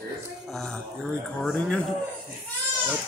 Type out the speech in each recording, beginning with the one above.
You're recording it? Yep.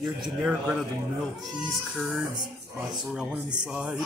Your generic red of the mill cheese curds, mozzarella inside.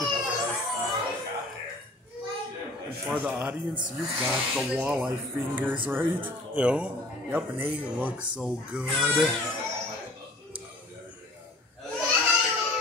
And for the audience, you've got the walleye fingers, right? Yo. Yep, and they look so good.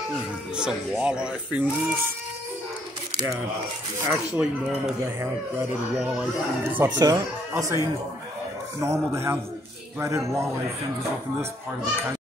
Mm, some walleye fingers. Yeah, actually normal to have breaded walleye fingers. What's that? I'll say normal to have breaded walleye fingers up in this part of the country.